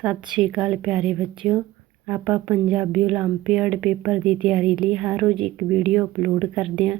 ਸਤਿ ਸ਼੍ਰੀ ਅਕਾਲ ਪਿਆਰੇ ਬੱਚਿਓ। ਆਪਾਂ ਪੰਜਾਬੀ ਓਲੰਪੀਅਡ ਪੇਪਰ ਦੀ ਤਿਆਰੀ ਲਈ ਹਰ ਰੋਜ਼ ਇੱਕ ਵੀਡੀਓ ਅਪਲੋਡ ਕਰਦੇ ਹਾਂ।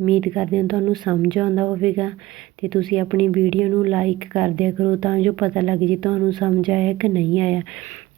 ਉਮੀਦ ਕਰਦੇ ਹਾਂ ਤੁਹਾਨੂੰ ਸਮਝ ਆਉਂਦਾ ਹੋਵੇਗਾ ਤੇ ਤੁਸੀਂ ਆਪਣੀ ਵੀਡੀਓ ਨੂੰ ਲਾਈਕ ਕਰ ਦਿਆ ਕਰੋ ਤਾਂ ਜੋ ਪਤਾ ਲੱਗ ਜੇ ਤੁਹਾਨੂੰ ਸਮਝ ਆਇਆ ਕਿ ਨਹੀਂ ਆਇਆ।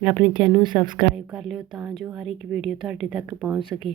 ਆਪਣੇ ਚੈਨਲ ਨੂੰ ਸਬਸਕ੍ਰਾਈਬ ਕਰ ਲਿਓ ਤਾਂ ਜੋ ਹਰ ਇੱਕ ਵੀਡੀਓ ਤੁਹਾਡੇ ਤੱਕ ਪਹੁੰਚ ਸਕੇ।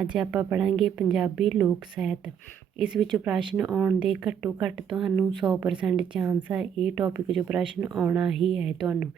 ਅੱਜ ਆਪਾਂ ਪੜਾਂਗੇ ਪੰਜਾਬੀ ਲੋਕ ਸਾਹਿਤ। ਇਸ ਵਿੱਚੋਂ ਪ੍ਰਸ਼ਨ ਆਉਣ ਦੇ ਘੱਟੋ ਘੱਟ ਤੁਹਾਨੂੰ 100% ਚਾਂਸ ਹੈ ਇਹ ਟੌਪਿਕ 'ਚੋਂ ਪ੍ਰਸ਼ਨ ਆਉਣਾ ਹੀ ਹੈ ਤੁਹਾਨੂੰ।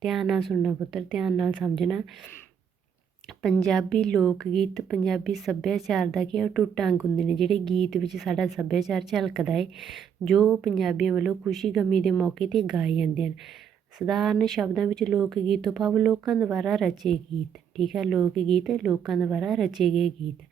ਧਿਆਨ ਨਾਲ ਸੁਣਨਾ ਪੁੱਤਰ, ਧਿਆਨ ਨਾਲ ਸਮਝਣਾ। ਪੰਜਾਬੀ ਲੋਕ ਗੀਤ ਪੰਜਾਬੀ ਸੱਭਿਆਚਾਰ ਦਾ ਕੀ ਉਹ ਟੁੱਟ ਅੰਗ ਹੁੰਦੇ ਨੇ, ਜਿਹੜੇ ਗੀਤ ਵਿੱਚ ਸਾਡਾ ਸੱਭਿਆਚਾਰ ਝਲਕਦਾ ਹੈ ਜੋ ਪੰਜਾਬੀਆਂ ਵੱਲੋਂ ਖੁਸ਼ੀ ਗਮੀ ਦੇ ਮੌਕੇ 'ਤੇ ਗਾਏ ਜਾਂਦੇ ਹਨ। ਸਧਾਰਨ ਸ਼ਬਦਾਂ ਵਿੱਚ ਲੋਕ ਗੀਤ ਤੋਂ ਭਾਵ ਲੋਕਾਂ ਦੁਆਰਾ ਰਚੇ ਗੀਤ, ਠੀਕ ਹੈ ਲੋਕ ਗੀਤ ਲੋਕਾਂ ਦੁਆਰਾ ਰਚੇ ਗਏ ਗੀਤ।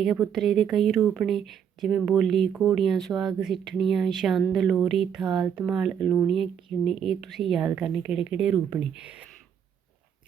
ਠੀਕ ਹੈ ਪੁੱਤਰ ਇਹਦੇ ਕਈ ਰੂਪ ਨੇ, ਜਿਵੇਂ ਬੋਲੀ, ਘੋੜੀਆਂ, ਸੁਹਾਗ, ਸਿੱਠਣੀਆਂ, ਛੰਦ, ਲੋਰੀ, ਥਾਲ, ਧਮਾਲ, ਅਲੂਣੀਆਂ, ਕਿਰਨੇ, ਇਹ ਤੁਸੀਂ ਯਾਦ ਕਰਨੇ ਕਿਹੜੇ ਕਿਹੜੇ ਰੂਪ ਨੇ।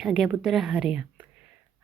ਅੱਗੇ ਪੁੱਤਰ ਹਰਿਆ।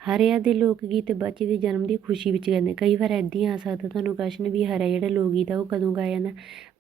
ਹਰਿਆ ਦੇ ਲੋਕ ਗੀਤ ਬੱਚੇ ਦੇ ਜਨਮ ਦੀ ਖੁਸ਼ੀ ਵਿੱਚ ਗਾਉਂਦੇ ਕਈ ਵਾਰ ਐਦਾਂ ਹੀ ਆ ਸਕਦਾ ਤੁਹਾਨੂੰ ਕਸ਼ਨ ਵੀ ਹਰਿਆ ਜਿਹੜਾ ਲੋਕ ਗੀਤ ਆ ਉਹ ਕਦੋਂ ਗਾਇਆ ਜਾਂਦਾ?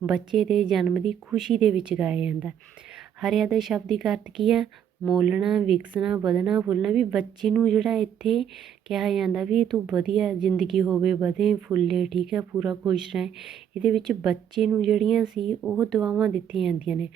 ਬੱਚੇ ਦੇ ਜਨਮ ਦੀ ਖੁਸ਼ੀ ਦੇ ਵਿੱਚ ਗਾਇਆ ਜਾਂਦਾ। ਹਰਿਆ ਦਾ ਸ਼ਬਦਿਕ ਅਰਥ ਕੀ ਹੈ ਮੋਲਣਾ, ਵਿਕਸਣਾ, ਵਧਣਾ, ਫੁੱਲਣਾ ਵੀ ਬੱਚੇ ਨੂੰ ਜਿਹੜਾ ਇੱਥੇ ਕਿਹਾ ਜਾਂਦਾ ਵੀ ਤੂੰ ਵਧੀਆ ਜ਼ਿੰਦਗੀ ਹੋਵੇ, ਵਧੇ, ਫੁੱਲੇ, ਠੀਕ ਹੈ, ਪੂਰਾ ਖੁਸ਼ ਰਹੇ। ਇਹਦੇ ਵਿੱਚ ਬੱਚੇ ਨੂੰ ਜਿਹੜੀਆਂ ਸੀ ਉਹ ਦੁਆਵਾਂ ਦਿੱਤੀਆਂ ਜਾਂਦੀਆਂ ਨੇ।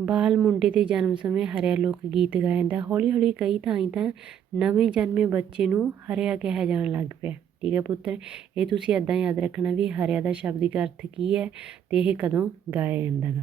ਬਾਲ ਮੁੰਡੇ ਦੇ ਜਨਮ ਸਮੇਂ ਹਰਿਆ ਲੋਕ ਗੀਤ ਗਾਇਆ ਜਾਂਦਾ। ਹੌਲੀ ਹੌਲੀ ਕਈ ਥਾਈਂ ਤਾਂ ਨਵੇਂ ਜਨਮੇ ਬੱਚੇ ਨੂੰ ਹਰਿਆ ਕਿਹਾ ਜਾਣ ਲੱਗ ਪਿਆ। ਠੀਕ ਹੈ ਪੁੱਤਰ, ਇਹ ਤੁਸੀਂ ਐਦਾਂ ਯਾਦ ਰੱਖਣਾ ਵੀ ਹਰਿਆ ਦਾ ਸ਼ਬਦਿਕ ਅਰਥ ਕੀ ਹੈ ਤੇ ਇਹ ਕਦੋਂ ਗਾਇਆ ਜਾਂਦਾ ਗਾ।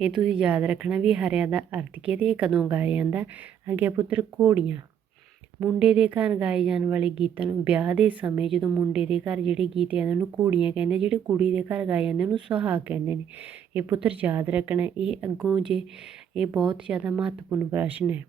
ਇਹ ਤੁਸੀਂ ਯਾਦ ਰੱਖਣਾ ਵੀ ਹਰਿਆ ਦਾ ਅਰਥ ਕੀ ਹੈ ਤੇ ਇਹ ਕਦੋਂ ਗਾਇਆ ਜਾਂਦਾ? ਅੱਗੇ ਪੁੱਤਰ, ਘੋੜੀਆਂ। ਮੁੰਡੇ ਦੇ ਘਰ ਗਾਏ ਜਾਣ ਵਾਲੇ ਗੀਤਾਂ ਨੂੰ ਵਿਆਹ ਦੇ ਸਮੇਂ ਜਦੋਂ ਮੁੰਡੇ ਦੇ ਘਰ ਜਿਹੜੇ ਗੀਤ ਆਉਂਦੇ ਉਹਨੂੰ ਘੋੜੀਆਂ ਕਹਿੰਦੇ ਜਿਹੜੇ ਕੁੜੀ ਦੇ ਘਰ ਗਾਏ ਜਾਂਦੇ, ਉਹਨੂੰ ਸੁਹਾਗ ਕਹਿੰਦੇ ਨੇ। ਇਹ ਪੁੱਤਰ ਯਾਦ ਰੱਖਣਾ, ਇਹ ਅੱਗੋਂ ਜੇ ਇਹ ਬਹੁਤ ਜ਼ਿਆਦਾ ਮਹੱਤਵਪੂਰਨ ਪ੍ਰਸ਼ਨ ਹੈ।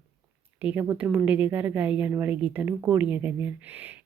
ਠੀਕ ਹੈ, ਪੁੱਤਰ ਮੁੰਡੇ ਦੇ ਘਰ ਗਾਏ ਜਾਣ ਵਾਲੇ ਗੀਤਾਂ ਨੂੰ ਘੋੜੀਆਂ ਕਹਿੰਦੇ ਹਨ।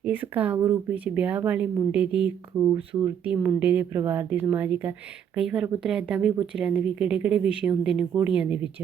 ਇਸ ਕਾਵਿ ਰੂਪ ਵਿੱਚ ਵਿਆਹ ਵਾਲੇ ਮੁੰਡੇ ਦੀ ਖੂਬਸੂਰਤੀ, ਮੁੰਡੇ ਦੇ ਪਰਿਵਾਰ ਦੀ ਸਮਾਜਿਕ ਕਈ ਵਾਰ ਪੁੱਤਰ ਐਦਾਂ ਵੀ ਪੁੱਛ ਲੈਂਦੇ ਵੀ ਕਿਹੜੇ ਕਿਹੜੇ ਵਿਸ਼ੇ ਹੁੰਦੇ ਨੇ ਘੋੜੀਆਂ ਦੇ ਵਿੱਚ?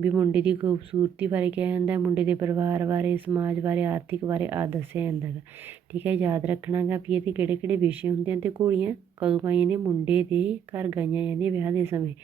ਵੀ ਮੁੰਡੇ ਦੀ ਖੂਬਸੂਰਤੀ ਬਾਰੇ ਕਿਹਾ ਜਾਂਦਾ ਮੁੰਡੇ ਦੇ ਪਰਿਵਾਰ ਬਾਰੇ, ਸਮਾਜ ਬਾਰੇ, ਆਰਥਿਕ ਬਾਰੇ ਆ ਦੱਸਿਆ ਜਾਂਦਾ ਗਾ ਠੀਕ ਹੈ, ਯਾਦ ਰੱਖਣਾਗਾ ਵੀ ਇਹਦੇ ਕਿਹੜੇ ਕਿਹੜੇ ਵਿਸ਼ੇ ਹੁੰਦੇ ਹਨ ਤੇ ਘੋੜੀਆਂ ਕਦੋਂ ਗਾਈਆਂ ਨੇ ਮੁੰਡੇ ਦੇ ਘਰ ਗਾਈਆਂ ਜਾਂਦੀਆਂ ਵਿਆਹ ਦੇ ਸਮੇਂ।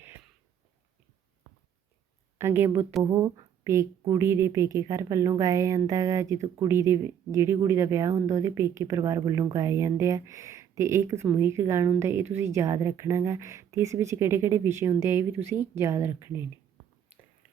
ਅੱਗੇ ਬੁੱਤ ਉਹ ਪੇ, ਕੁੜੀ ਦੇ ਪੇਕੇ ਘਰ ਵੱਲੋਂ ਗਾਇਆ ਜਾਂਦਾ ਹੈਗਾ। ਜਦੋਂ ਕੁੜੀ ਦੇ ਜਿਹੜੀ ਕੁੜੀ ਦਾ ਵਿਆਹ ਹੁੰਦਾ, ਉਹਦੇ ਪੇਕੇ ਪਰਿਵਾਰ ਵੱਲੋਂ ਗਾਏ ਜਾਂਦੇ ਆ। ਅਤੇ ਇਹ ਇੱਕ ਸਮੂਹਿਕ ਗਾਣ ਹੁੰਦਾ, ਇਹ ਤੁਸੀਂ ਯਾਦ ਰੱਖਣਾ ਗਾ ਅਤੇ ਇਸ ਵਿੱਚ ਕਿਹੜੇ ਕਿਹੜੇ ਵਿਸ਼ੇ ਹੁੰਦੇ ਆ, ਇਹ ਵੀ ਤੁਸੀਂ ਯਾਦ ਰੱਖਣੇ ਨੇ।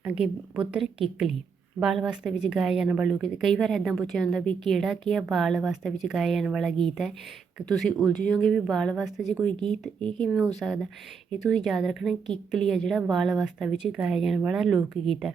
ਅੱਗੇ ਪੁੱਤਰ ਕਿਕਲੀ ਬਾਲ ਅਵਸਥਾ ਵਿੱਚ ਗਾਇਆ ਜਾਣ ਵਾਲਾ ਲੋਕ, ਕਈ ਵਾਰ ਐਦਾਂ ਪੁੱਛਿਆ ਜਾਂਦਾ ਵੀ ਕਿਹੜਾ ਕੀ ਹੈ ਬਾਲ ਅਵਸਥਾ ਵਿੱਚ ਗਾਇਆ ਜਾਣ ਵਾਲਾ ਗੀਤ ਹੈ? ਕਿ ਤੁਸੀਂ ਉਲਝ ਜਾਓਗੇ ਵੀ ਬਾਲ ਅਵਸਥਾ 'ਚ ਕੋਈ ਗੀਤ ਇਹ ਕਿਵੇਂ ਹੋ ਸਕਦਾ? ਇਹ ਤੁਸੀਂ ਯਾਦ ਰੱਖਣਾ ਕਿੱਕਲੀ ਹੈ ਜਿਹੜਾ ਬਾਲ ਅਵਸਥਾ ਵਿੱਚ ਗਾਇਆ ਜਾਣ ਵਾਲਾ ਲੋਕ ਗੀਤ ਹੈ।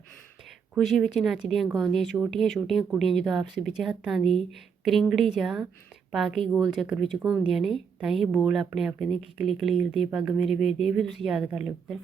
ਖੁਸ਼ੀ ਵਿੱਚ ਨੱਚਦੀਆਂ, ਗਾਉਂਦੀਆਂ, ਛੋਟੀਆਂ ਛੋਟੀਆਂ ਕੁੜੀਆਂ ਜਦੋਂ ਆਪਸ ਵਿੱਚ ਹੱਥਾਂ ਦੀ ਕਰਿੰਗੜੀ ਜਾਂ ਪਾ ਕੇ ਗੋਲ ਚੱਕਰ ਵਿੱਚ ਘੁੰਮਦੀਆਂ ਨੇ, ਤਾਂ ਇਹ ਬੋਲ ਆਪਣੇ ਆਪ ਕਹਿੰਦੇ ਕਿਕਲੀ ਕਲੀਰ ਦੀ ਪੱਗ ਮੇਰੇ ਵੇਰ ਦੀ ਇਹ ਵੀ ਤੁਸੀਂ ਯਾਦ ਕਰ ਲਿਓ ਪੁੱਤਰ।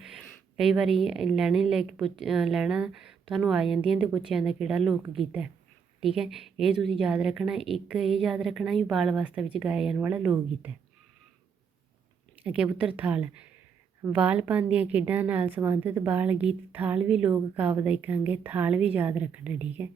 ਕਈ ਵਾਰੀ ਲੈਣੇ ਲੈ ਕੇ ਪੁੱਛ ਲੈਣਾ ਤੁਹਾਨੂੰ ਆ ਜਾਂਦੀਆਂ ਤੇ ਪੁੱਛਿਆ ਜਾਂਦਾ ਕਿਹੜਾ ਲੋਕ ਗੀਤ ਹੈ, ਠੀਕ ਹੈ? ਇਹ ਤੁਸੀਂ ਯਾਦ ਰੱਖਣਾ, ਇੱਕ ਇਹ ਯਾਦ ਰੱਖਣਾ ਵੀ ਬਾਲ ਅਵਸਥਾ ਵਿੱਚ ਗਾਇਆ ਜਾਣ ਵਾਲਾ ਲੋਕ ਗੀਤ ਹੈ। ਅੱਗੇ ਪੁੱਤਰ ਥਾਲ। ਬਾਲ ਦੀਆਂ ਖੇਡਾਂ ਨਾਲ ਸੰਬੰਧਿਤ ਬਾਲ ਗੀਤ ਥਾਲ ਵੀ ਲੋਕ ਕਾਵਿ ਦਾ ਇੱਕ ਅੰਗ ਹੈ ਥਾਲ ਵੀ ਯਾਦ ਰੱਖਣਾ, ਠੀਕ ਹੈ।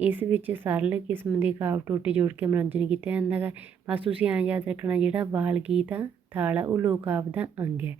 ਇਸ ਵਿੱਚ ਸਰਲ ਕਿਸਮ ਦੇ ਕਾਵ ਟੋਟੇ ਜੋੜ ਕੇ ਮਨੋਰੰਜਨ ਕੀਤਾ ਜਾਂਦਾ ਹੈ ਬਸ ਤੁਸੀਂ ਐਂ ਯਾਦ ਰੱਖਣਾ, ਜਿਹੜਾ ਬਾਲ ਗੀਤ ਆ, ਥਾਲ ਆ, ਉਹ ਲੋਕ ਕਾਵਿ ਦਾ ਅੰਗ ਹੈ।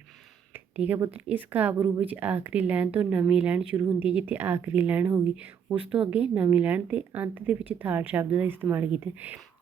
ਠੀਕ ਹੈ ਪੁੱਤਰ ਇਸ ਕਾਵਿ ਰੂਪ ਵਿੱਚ ਆਖਰੀ ਲਾਈਨ ਤੋਂ ਨਵੀਂ ਲਾਈਨ ਸ਼ੁਰੂ ਹੁੰਦੀ ਹੈ, ਜਿੱਥੇ ਆਖਰੀ ਲਾਈਨ ਹੋਗੀ ਉਸ ਤੋਂ ਅੱਗੇ ਨਵੀਂ ਲਾਈਨ ਤੇ ਅੰਤ ਦੇ ਵਿੱਚ ਥਾਲ ਸ਼ਬਦ ਦਾ ਇਸਤੇਮਾਲ ਕੀਤਾ।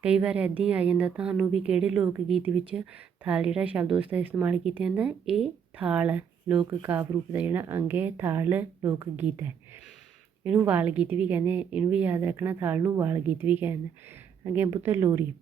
ਕਈ ਵਾਰ ਇੱਦਾਂ ਹੀ ਆ ਜਾਂਦਾ, ਤੁਹਾਨੂੰ ਵੀ ਕਿਹੜੇ ਲੋਕ ਗੀਤ ਵਿੱਚ ਥਾਲ ਜਿਹੜਾ ਸ਼ਬਦ ਉਸ ਦਾ ਇਸਤੇਮਾਲ ਕੀਤਾ ਜਾਂਦਾ, ਇਹ ਥਾਲ ਲੋਕ ਕਾਵਿ ਰੂਪ ਦਾ ਜਿਹੜਾ ਅੰਗ ਹੈ ਥਾਲ ਲੋਕ ਗੀਤ ਹੈ। ਇਹਨੂੰ ਵਾਲ ਗੀਤ ਵੀ ਕਹਿੰਦੇ ਇਹਨੂੰ ਵੀ ਯਾਦ ਰੱਖਣਾ, ਥਾਲ ਨੂੰ ਵਾਲ ਗੀਤ ਵੀ ਕਹਿੰਦੇ ਅੱਗੇ ਪੁੱਤਰ ਲੋਰੀ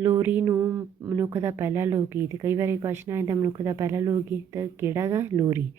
ਲੋਰੀ ਨੂੰ ਮਨੁੱਖ ਦਾ ਪਹਿਲਾ ਲੋਕ ਗੀਤ, ਕਈ ਵਾਰੀ ਕੁਐਸਚਨ ਆਇਆ ਤਾਂ ਮਨੁੱਖ ਦਾ ਪਹਿਲਾ ਲੋਕ ਗੀਤ ਕਿਹੜਾ ਗਾ? ਲੋਰੀ।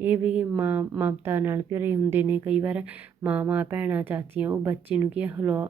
ਇਹ ਵੀ ਮਾਂ ਮਮਤਾ ਨਾਲ ਭਰੇ ਹੁੰਦੇ ਨੇ ਕਈ ਵਾਰ। ਮਾਵਾਂ, ਭੈਣਾਂ, ਚਾਚੀਆਂ, ਉਹ ਬੱਚੇ ਨੂੰ ਕੀ ਹਲੋ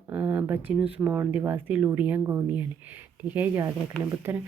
ਬੱਚੇ ਨੂੰ ਸਮਾਉਣ ਦੇ ਵਾਸਤੇ ਲੋਰੀਆਂ ਗਾਉਂਦੀਆਂ ਨੇ। ਠੀਕ ਹੈ, ਇਹ ਯਾਦ ਰੱਖਣਾ ਪੁੱਤਰ।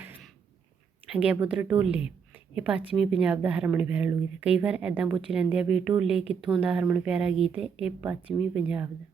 ਅੱਗੇ ਪੁੱਤਰ, ਢੋਲੇ। ਇਹ ਪੱਛਮੀ ਪੰਜਾਬ ਦਾ ਹਰਮਨ ਪਿਆਰਾ ਲੋਕ ਗੀਤ ਕਈ ਵਾਰ ਐਦਾਂ ਪੁੱਛ ਲੈਂਦੇ ਆ ਵੀ ਢੋਲੇ ਕਿੱਥੋਂ ਦਾ ਹਰਮਨ ਪਿਆਰਾ ਗੀਤ ਹੈ? ਇਹ ਪੱਛਮੀ ਪੰਜਾਬ ਦਾ।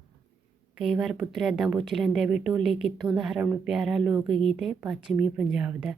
ਕਈ ਵਾਰ ਪੁੱਤਰ ਐਦਾਂ ਪੁੱਛ ਲੈਂਦੇ ਆ ਵੀ ਢੋਲੇ ਕਿੱਥੋਂ ਦਾ ਹਰਮਨ ਪਿਆਰਾ ਲੋਕ ਗੀਤ ਹੈ? ਪੱਛਮੀ ਪੰਜਾਬ ਦਾ।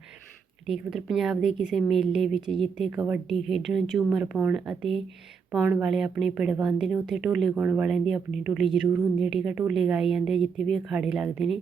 ਠੀਕ ਪੁੱਤਰ ਪੰਜਾਬ ਦੇ ਕਿਸੇ ਮੇਲੇ ਵਿੱਚ ਜਿੱਥੇ ਕਬੱਡੀ ਖੇਡਣ, ਝੂਮਰ ਪਾਉਣ ਅਤੇ ਪਾਉਣ ਵਾਲੇ ਆਪਣੇ ਪਿੜ ਬੰਨ੍ਹਦੇ ਨੇ, ਉੱਥੇ ਢੋਲੇ ਗਾਉਣ ਵਾਲਿਆਂ ਦੀ ਆਪਣੀ ਟੋਲੀ ਜ਼ਰੂਰ ਹੁੰਦੀ ਹੈ, ਠੀਕ ਹੈ ਢੋਲੇ ਗਾਏ ਜਾਂਦੇ ਜਿੱਥੇ ਵੀ ਅਖਾੜੇ ਲੱਗਦੇ ਨੇ।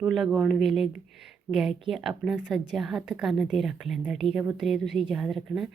ਢੋਲਾ ਗਾਉਣ ਵੇਲੇ ਗਾਇਕੀ ਆਪਣਾ ਸੱਜਾ ਹੱਥ ਕੰਨ 'ਤੇ ਰੱਖ ਲੈਂਦਾ, ਠੀਕ ਹੈ ਪੁੱਤਰ ਇਹ ਤੁਸੀਂ ਯਾਦ ਰੱਖਣਾ,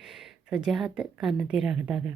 ਸੱਜਾ ਹੱਥ ਕੰਨ 'ਤੇ ਰੱਖਦਾ ਗਾ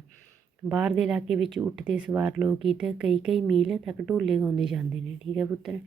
ਬਾਹਰ ਦੇ ਇਲਾਕੇ ਵਿੱਚ ਉੱਠਦੇ ਸਵਾਰ ਲੋਕ ਗੀਤ ਕਈ ਕਈ ਮੀਲ ਤੱਕ ਢੋਲੇ ਗਾਉਂਦੇ ਜਾਂਦੇ ਨੇ, ਠੀਕ ਹੈ ਪੁੱਤਰ।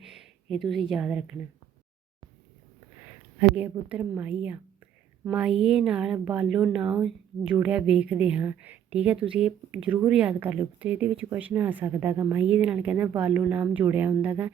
ਇਹ ਤੁਸੀਂ ਯਾਦ ਰੱਖਣਾ। ਅੱਗੇ ਪੁੱਤਰ ਮਾਹੀਆ ਮਾਹੀਏ ਨਾਲ ਬਾਲੋ ਨਾਂ ਜੁੜਿਆ ਵੇਖਦੇ ਹਾਂ। ਠੀਕ ਹੈ, ਤੁਸੀਂ ਇਹ ਜ਼ਰੂਰ ਯਾਦ ਕਰ ਲਓ ਪੁੱਤਰ, ਇਹਦੇ ਵਿੱਚ ਕੁਐਸਚਨ ਆ ਸਕਦਾ ਗਾ। ਮਾਹੀਏ ਦੇ ਨਾਲ ਕਹਿੰਦਾ ਬਾਲੋ ਨਾਮ ਜੁੜਿਆ ਹੁੰਦਾ ਗਾ।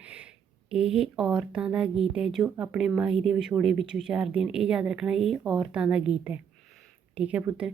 ਇਹ ਔਰਤਾਂ ਦਾ ਗੀਤ ਹੈ ਜੋ ਆਪਣੇ ਮਾਹੀ ਦੇ ਵਿਛੋੜੇ ਵਿੱਚ ਉਚਾਰਦੀਆਂ ਨੇ ਇਹ ਯਾਦ ਰੱਖਣਾ ਇਹ ਔਰਤਾਂ ਦਾ ਗੀਤ ਹੈ। ਠੀਕ ਹੈ ਪੁੱਤਰ।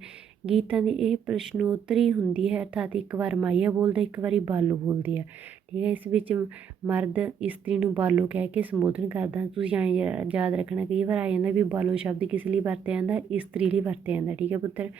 ਗੀਤਾਂ ਦੀ ਇਹ ਪ੍ਰਸ਼ਨੋਤਰੀ ਹੁੰਦੀ ਹੈ, ਅਰਥਾਤ ਇੱਕ ਵਾਰ ਮਾਈਆ ਬੋਲਦਾ, ਇੱਕ ਵਾਰੀ ਬਾਲੂ ਬੋਲਦੀ ਹੈ। ਠੀਕ ਹੈ, ਇਸ ਵਿੱਚ ਮਰਦ ਇਸਤਰੀ ਨੂੰ ਬਾਲੂ ਕਹਿ ਕੇ ਸੰਬੋਧਨ ਕਰਦਾ। ਤੁਸੀਂ ਐਂ ਯਾ- ਯਾਦ ਰੱਖਣਾ, ਕਈ ਵਾਰ ਆ ਜਾਂਦਾ ਵੀ ਬਾਲੋ ਸ਼ਬਦ ਕਿਸ ਲਈ ਵਰਤਿਆ ਜਾਂਦਾ? ਇਸਤਰੀ ਲਈ ਵਰਤਿਆ ਜਾਂਦਾ, ਠੀਕ ਹੈ ਪੁੱਤਰ।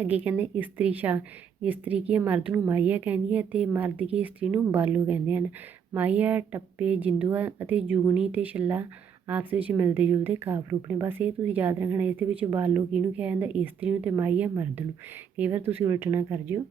ਅੱਗੇ ਕਹਿੰਦੇ, ਇਸਤਰੀ ਸ਼ਾ, ਇਸਤਰੀ ਕੀ ਹੈ? ਮਰਦ ਨੂੰ ਮਾਈਆ ਕਹਿੰਦੀ ਹੈ ਤੇ ਮਰਦ ਕੀ ਇਸਤਰੀ ਨੂੰ ਬਾਲੂ ਕਹਿੰਦੇ ਹਨ। ਮਾਈਆ ਟੱਪੇ, ਜਿੰਦੂਆ ਅਤੇ ਜੁਗਨੀ ਤੇ ਛੱਲਾ ਆਪਸ ਵਿੱਚ ਮਿਲਦੇ ਜੁਲਦੇ ਕਾਵਿ ਰੂਪ ਨੇ। ਬਸ ਇਹ ਤੁਸੀਂ ਯਾਦ ਰੱਖਣਾ, ਇਸ ਦੇ ਵਿੱਚ ਬਾਲੋ ਕਿਹਨੂੰ ਕਿਹਾ ਜਾਂਦਾ? ਇਸਤਰੀ ਨੂੰ ਤੇ ਮਾਈਆ ਮਰਦ ਨੂੰ। ਕਈ ਵਾਰ ਤੁਸੀਂ ਉਲਟਣਾ ਕਰ ਜਿਓ।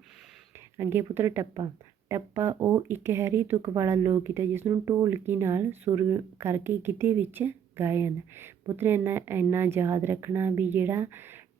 ਅੱਗੇ ਪੁੱਤਰ ਟੱਪਾ। ਟੱਪਾ ਉਹ ਇੱਕ ਹੈਰੀ ਤੁਕ ਵਾਲਾ ਲੋਕ ਗੀਤ ਹੈ ਜਿਸ ਨੂੰ ਢੋਲਕੀ ਨਾਲ ਸੁਰ ਕਰਕੇ ਕਿਤੇ ਵਿੱਚ ਗਾਇਆ ਜਾਂਦਾ। ਪੁੱਤਰ ਇੰਨਾ ਇੰਨਾ ਯਾਦ ਰੱਖਣਾ ਵੀ ਜਿਹੜਾ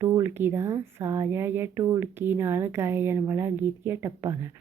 ਢੋਲਕੀ ਦਾ ਸਾਜ਼ ਹੈ ਜਾਂ ਢੋਲਕੀ ਨਾਲ ਗਾਇਆ ਜਾਣ ਵਾਲਾ ਗੀਤ ਕੀ ਹੈ? ਟੱਪਾ ਹੈ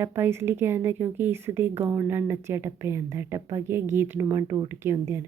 ਟੱਪਾ ਇਸ ਲਈ ਕਿਹਾ ਜਾਂਦਾ ਕਿਉਂਕਿ ਇਸ ਦੇ ਗਾਉਣ ਨਾਲ ਨੱਚਿਆ ਟੱਪਿਆ ਜਾਂਦਾ ਹੈ। ਟੱਪਾ ਕੀ ਹੈ? ਗੀਤ ਨੂੰ ਮਨ ਟੋਟਕੇ ਹੁੰਦੇ ਹਨ।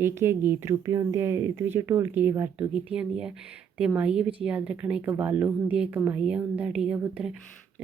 ਇਹ ਕੀ ਹੈ? ਗੀਤ ਰੂਪੀ ਹੁੰਦੇ ਆ। ਇਹਦੇ ਵਿੱਚ ਢੋਲਕੀ ਦੀ ਵਰਤੋਂ ਕੀਤੀ ਜਾਂਦੀ ਹੈ ਅਤੇ ਮਾਹੀਏ ਵਿੱਚ ਯਾਦ ਰੱਖਣਾ ਇੱਕ ਵਾਲੋ ਹੁੰਦੀ ਹੈ ਇੱਕ ਮਾਹੀਆ ਹੁੰਦਾ ਠੀਕ ਹੈ ਪੁੱਤਰ।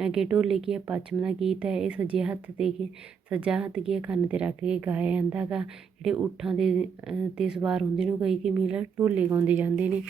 ਅੱਗੇ ਢੋਲੇ ਕੀ ਹੈ? ਪੱਛਮ ਦਾ ਗੀਤ ਹੈ। ਇਹ ਸੱਜੇ ਹੱਥ ਤੇ ਕੀ ਸੱਜਾ ਹੱਥ ਕੀ ਹੈ? ਕੰਨ ਤੇ ਰੱਖ ਕੇ ਗਾਇਆ ਜਾਂਦਾ ਗਾ ਜਿਹੜੇ ਊਠਾਂ ਦੇ ਅਹ, ਤੇ ਸਵਾਰ ਹੁੰਦੇ ਨੇ ਕਈ ਕਿ ਮੀਲ ਢੋਲੇ ਗਾਉਂਦੇ ਜਾਂਦੇ ਨੇ।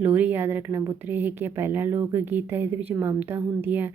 ਲੋਰੀ ਯਾਦ ਰੱਖਣਾ ਪੁੱਤਰ। ਇਹ ਕੀ ਹੈ? ਪਹਿਲਾ ਲੋਕ ਗੀਤ ਹੈ। ਇਹਦੇ ਵਿੱਚ ਮਮਤਾ ਹੁੰਦੀ ਹੈ।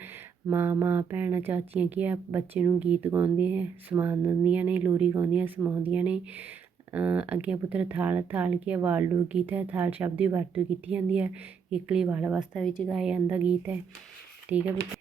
ਮਾਂ ਮਾਂ ਭੈਣਾਂ, ਚਾਚੀਆਂ ਕੀ ਹੈ ਬੱਚੇ ਨੂੰ ਗੀਤ ਗਾਉਂਦੀਆਂ ਹੈ ਸਮਾਨ ਦਿੰਦੀਆਂ ਨੇ, ਲੋਰੀ ਗਾਉਂਦੀਆਂ, ਸਮਾਉਂਦੀਆਂ ਨੇ। ਅੱਗੇ ਪੁੱਤਰ ਥਾਲ ਥਾਲ ਕੀ ਹੈ ਵਾਲ ਗੀਤ ਹੈ, ਥਾਲ ਸ਼ਬਦ ਦੀ ਵਰਤੋਂ ਕੀਤੀ ਜਾਂਦੀ ਹੈ ਇਕਲੀ ਵਾਲ ਅਵਸਥਾ ਵਿੱਚ ਗਾਇਆ ਜਾਂਦਾ ਗੀਤ ਹੈ। ਠੀਕ ਹੈ ਪੁੱਤਰ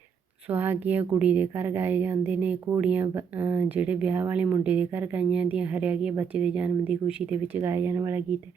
ਸੁਹਾਗ ਕੀ ਹੈ ਕੁੜੀ ਦੇ ਘਰ ਗਾਏ ਜਾਂਦੇ ਨੇ, ਘੋੜੀਆਂ ਬ- ਜਿਹੜੇ ਵਿਆਹ ਵਾਲੇ ਮੁੰਡੇ ਦੇ ਘਰ ਗਾਈਆਂ ਜਾਂਦੀਆਂ ਹਰਿਆ ਕੀ ਹੈ ਬੱਚੇ ਦੇ ਜਨਮ ਦੀ ਖੁਸ਼ੀ ਦੇ ਵਿੱਚ ਗਾਇਆ ਜਾਣ ਵਾਲਾ ਗੀਤ ਹੈ।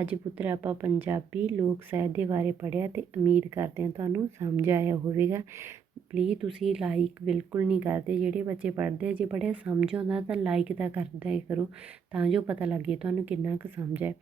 ਅੱਜ ਪੁੱਤਰ ਆਪਾਂ ਪੰਜਾਬੀ ਲੋਕ ਸਾਹਿਤ ਦੇ ਬਾਰੇ ਪੜ੍ਹਿਆ ਤੇ ਉਮੀਦ ਕਰਦੇ ਹਾਂ ਤੁਹਾਨੂੰ ਸਮਝ ਆਇਆ ਹੋਵੇਗਾ। ਪਲੀਜ਼ ਤੁਸੀਂ ਲਾਈਕ ਬਿਲਕੁਲ ਨਹੀਂ ਕਰਦੇ। ਜਿਹੜੇ ਬੱਚੇ ਪੜ੍ਹਦੇ ਜੇ ਪੜ੍ਹਿਆ ਸਮਝ ਆਉਂਦਾ ਤਾਂ ਲਾਈਕ ਤਾਂ ਕਰਦਾ ਹੀ ਕਰੋ, ਤਾਂ ਜੋ ਪਤਾ ਲੱਗੇ ਤੁਹਾਨੂੰ ਕਿੰਨਾ ਕੁ ਸਮਝ ਹੈ।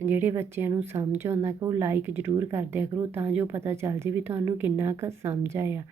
ਜਿਹੜੇ ਬੱਚਿਆਂ ਨੂੰ ਸਮਝ ਆਉਂਦਾ ਕਿ ਉਹ ਲਾਈਕ ਜ਼ਰੂਰ ਕਰਦਿਆ ਕਰੋ, ਤਾਂ ਜੋ ਪਤਾ ਚੱਲ ਜੇ ਵੀ ਤੁਹਾਨੂੰ ਕਿੰਨਾ ਕੁ ਸਮਝ ਆਇਆ।